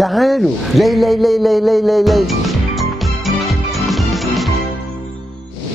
تعالوا. لي لي لي لي لي لي لي.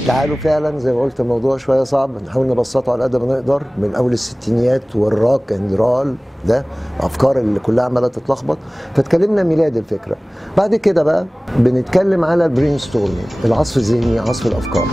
تعالوا فعلا زي ما قلت الموضوع شوية صعب. نحاول نبسطه على قد ما نقدر من أول الستينيات وال rock and roll ده الافكار اللي كلها عمالة تتلخبط. فاتكلمنا ميلاد الفكرة. بعد كده بقى بنتكلم على ال brainstorming العصف الذهني عصف الأفكار.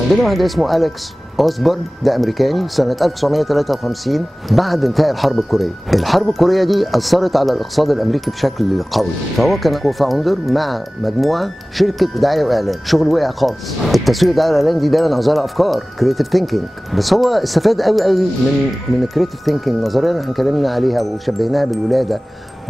عندنا واحد اسمه أليكس. أوسبورن ده أمريكاني سنة 1953 بعد انتهاء الحرب الكورية. الحرب الكورية دي أثرت على الاقتصاد الأمريكي بشكل قوي. فهو كان co-founder مع مجموعة شركة دعاية وإعلان شغل وقع خالص. التسويق الدعايه والاعلان دي دايما عاوزها أفكار creative thinking بس هو استفاد قوي قوي من من ال creative thinking نظريه إحنا اتكلمنا عليها وشبهناها بالولادة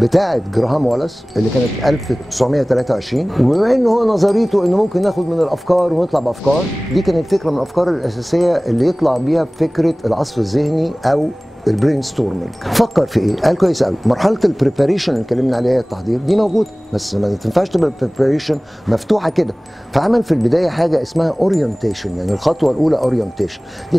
بتاعة جراهام والاس اللي كانت 1923 وبما ان هو نظريته إنه ممكن ناخد من الأفكار ونطلع بأفكار دي كانت فكره من الأفكار الأساسية اللي يطلع بيها فكرة العصف الذهني أو ال brainstorming فكر في إيه؟ قال كويس قوي مرحلة ال preparation اللي اتكلمنا عليها التحضير. دي موجودة بس ما تنفعش تبقى ال preparation مفتوحة كده. فعمل في البداية حاجة اسمها orientation يعني الخطوة الأولى orientation دي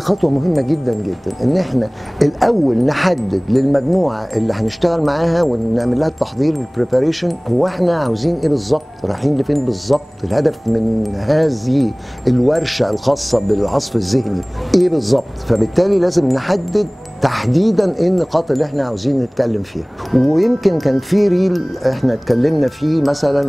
خطوة مهمة جدا جدا إن إحنا الأول نحدد للمجموعة اللي هنشتغل معاها ونعمل لها التحضير وال preparation هو إحنا عاوزين إيه بالظبط؟ رايحين لفين بالظبط؟ الهدف من هذه الورشة الخاصة بالعصف الذهني إيه بالظبط؟ فبالتالي لازم نحدد تحديدا إيه النقاط اللي إحنا عاوزين نتكلم فيها. ويمكن كان في reel إحنا اتكلمنا فيه مثلا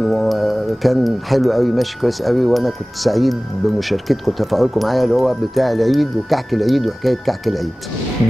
وكان حلو قوي ماشي كويس قوي وأنا كنت سعيد بمشاركتكم وتفاعلكم معايا اللي هو بتاع العيد وكعك العيد وحكاية كعك العيد.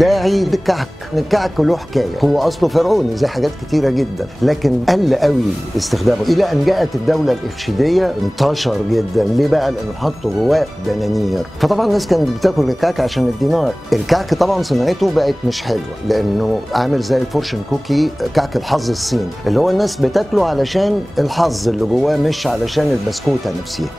ده عيد الكعك الكعك له حكاية. هو أصله فرعوني زي حاجات كتيرة جدا. لكن قل قوي استخدامه. إلى أن جاءت الدولة الاخشيديه انتشر جدا. ليه بقى؟ لأنه حطوا جواه دنانير. فطبعا الناس كانت بتاكل الكعك عشان الدينار. الكعك طبعا صناعته بقت مش حلوة لأنه عامل زي ال fortune cookie كعك الحظ الصيني اللي هو الناس بتاكله علشان الحظ اللي جواه مش علشان البسكوتة نفسها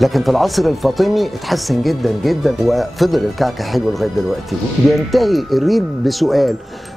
لكن في العصر الفاطمي اتحسن جدا جدا وفضل الكعك حلو لغاية دلوقتي. بينتهي ال reel بسؤال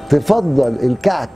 تفضل الكعك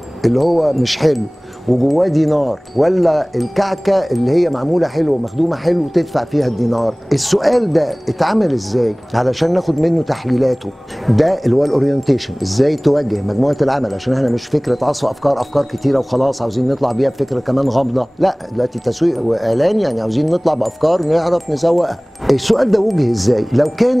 اللي هو مش حلو وجواه دينار ولا الكعكة اللي هي معمولة حلو ومخدومة حلو تدفع فيها الدينار؟ السؤال ده اتعمل إزاي؟ علشان ناخد منه تحليلاته. ده اللي هو ال orientation إزاي توجه مجموعة العمل؟ عشان إحنا مش فكرة عصف أفكار أفكار كتيرة وخلاص عاوزين نطلع بيها بفكرة كمان غامضة. لا دلوقتي تسويق وإعلان يعني عاوزين نطلع بأفكار نعرف نسوقها. السؤال ده وجه إزاي؟ لو كان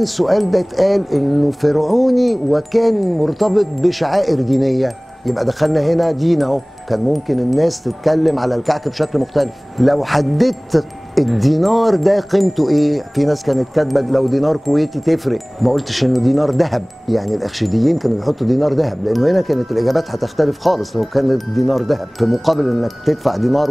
السؤال ده اتقال إنه فرعوني وكان مرتبط بشعائر دينية يبقى دخلنا هنا دين أهو. كان ممكن الناس تتكلم على الكعك بشكل مختلف. لو حددت الدينار ده قيمته إيه؟ في ناس كانت كاتبة لو دينار كويتي تفرق، ما قلتش إنه دينار ذهب، يعني الاخشيديين كانوا بيحطوا دينار ذهب، لأنه هنا كانت الإجابات هتختلف خالص لو كان الدينار ذهب، في مقابل إنك تدفع دينار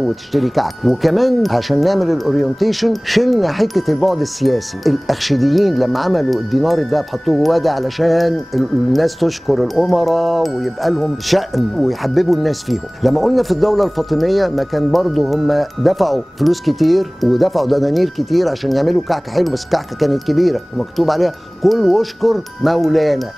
وتشتري كعك، وكمان عشان نعمل ال orientation شلنا حتة البعد السياسي، الاخشيديين لما عملوا الدينار الذهب حطوه جواه ده علشان الناس تشكر الأمراء ويبقى لهم شأن ويحببوا الناس فيهم، لما قلنا في الدولة الفاطمية ما كان برضه هم دفعوا فلوس كتير ودفعوا دنانير كتير عشان يعملوا كعكة حلو بس الكعكه كانت كبيرة ومكتوب عليها كل واشكر مولانا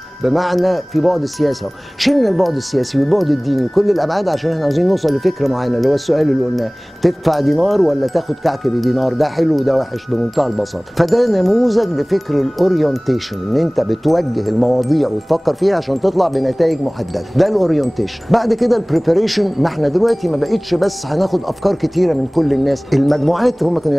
بمعنى في بعد السياسة. شلنا البعد السياسي والبعد الديني وكل الأبعاد عشان إحنا عاوزين نوصل لفكرة معينة اللي هو السؤال اللي قلناه. تدفع دينار ولا تاخد كعك بدينار؟ ده حلو وده وحش بمنتهى البساطة. فده نموذج لفكر ال orientation إن أنت بتوجه المواضيع وتفكر فيها عشان تطلع بنتائج محددة. ده ال orientation بعد كده ال preparation ما إحنا دلوقتي ما بقتش بس هناخد أفكار كتيرة من كل الناس. المجموعات هم كانوا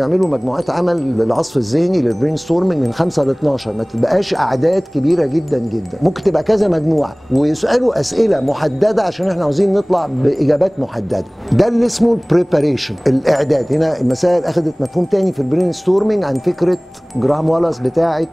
يعملوا مجموعات عمل للعصف الذهني لل brainstorming من 5 ل 12 ما تبقاش أعداد كبيرة جدا جدا. ممكن تبقى كذا مجموعة ويسألوا أسئلة محددة عشان إحنا عاوزين نطلع بإجابات محددة. ده اللي اسمه ال preparation الإعداد. هنا المسائل أخذت مفهوم تاني في ال brainstorming عن فكرة جراهام والاس بتاعه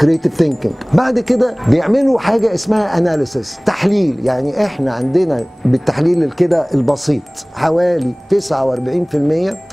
creative thinking بعد كده بيعملوا حاجة اسمها analysis تحليل. يعني إحنا عندنا بالتحليل كده البسيط حوالي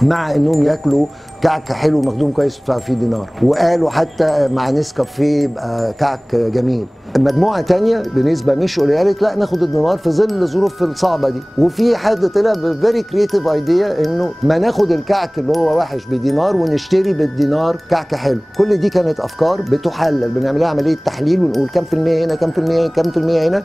49% مع إنهم ياكلوا كعك حلو مخدوم كويس بتاع فيه دينار. وقالوا حتى مع نسكافيه يبقى كعك جميل. مجموعة تانية بنسبة مش قليلة قالت لا ناخد الدينار في ظل الظروف الصعبة دي. وفي حد طلع ب very creative idea إنه ما ناخد الكعك اللي هو وحش بدينار ونشتري بالدينار كعك حلو. كل دي كانت أفكار بتحلل. بنعملها عملية تحليل ونقول كام في المية هنا كام في المية كام في المية هنا.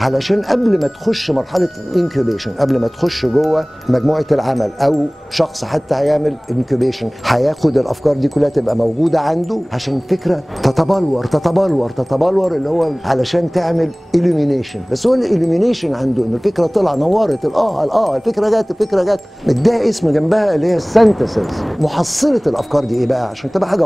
علشان قبل ما تخش مرحلة ال incubation قبل ما تخش جوه مجموعة العمل أو شخص حتى هيعمل incubation هياخد الأفكار دي كلها تبقى موجودة عنده. عشان الفكرة تتبلور تتبلور تتبلور اللي هو علشان عشان تعمل illumination بس هو ال illumination عنده ان الفكرة طلع نورت. الاه الاه الفكرة جت الفكرة جت. مديها اسم جنبها اللي هي ال synthesis محصلة الأفكار دي إيه بقى؟ عشان تبقى حاجة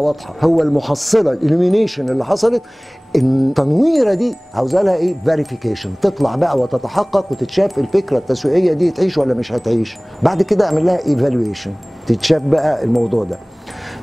واضحة. هو المحصلة ال illumination اللي حصلت التنويره دي عاوزة لها إيه؟ verification تطلع بقى وتتحقق وتتشاف الفكرة التسويقية دي تعيش ولا مش هتعيش. بعد كده أعمل لها evaluation تتشاف بقى الموضوع ده.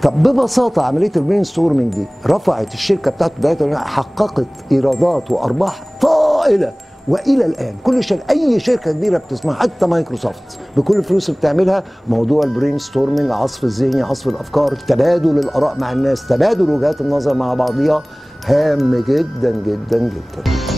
طب ببساطة عملية ال brainstorming دي رفعت الشركة بتاعته بتاعتها حققت إيرادات وأرباح طائله وإلى الآن كل شركه أي شركة كبيرة بتسمعها حتى مايكروسوفت بكل الفلوس اللي بتعملها موضوع ال brainstorming عصف الذهني عصف الأفكار تبادل الآراء مع الناس تبادل وجهات النظر مع بعضيها هام جدا جدا جدا.